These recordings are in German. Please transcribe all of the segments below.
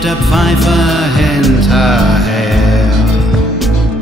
Tod der Pfeife hinterher.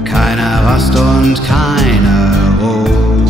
Keine Rast und keine Ruhe,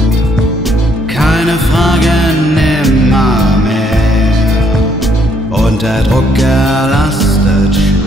keine Frage nimmer mehr. Und der Druck erlastet schwer.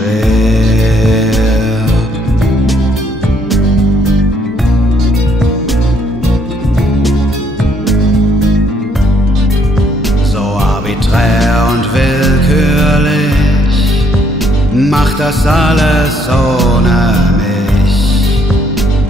Macht das alles ohne mich.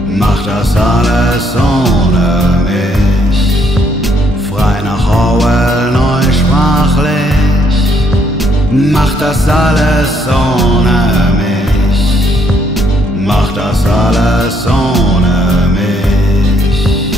Macht das alles ohne mich. Frei nach Orwell neusprachlich. Macht das alles ohne mich. Macht das alles ohne mich.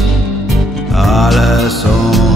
Alles ohne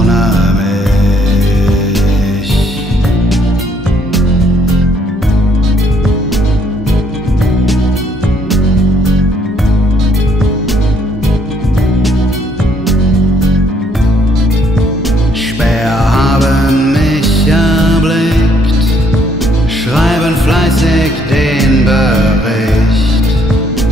fleißig den Bericht.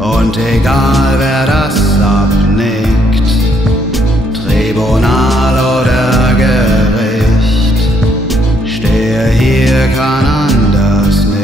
Und egal wer das abnickt, Tribunal oder Gericht, stehe hier kann anders nicht.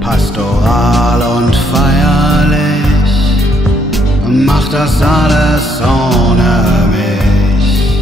pastoral alles ohne mich,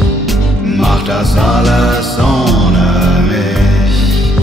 macht das alles ohne mich,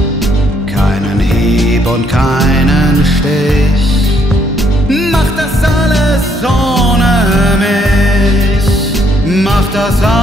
keinen Hieb und keinen Stich, macht das alles ohne mich, macht das alles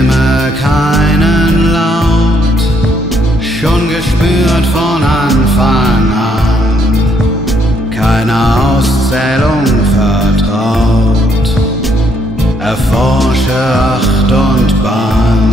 Stimme, keinen Laut, schon gespürt von Anfang an. Keiner Auszählung vertraut, erforsche Acht und Bahn.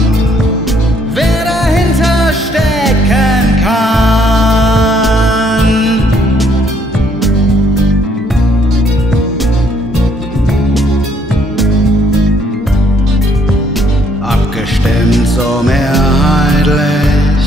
So mehrheitlich.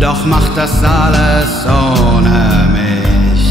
Doch macht das alles ohne mich.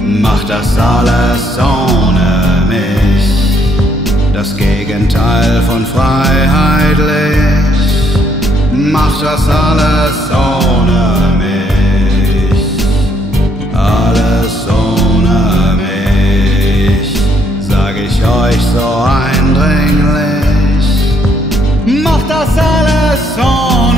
Macht das alles ohne mich. Das Gegenteil von freiheitlich. Macht das alles ohne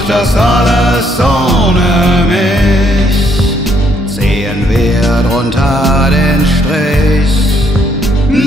Macht das alles ohne mich. Ziehen wir drunter den Strich.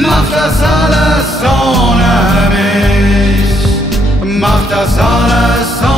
Macht das alles ohne mich. Macht das alles ohne mich.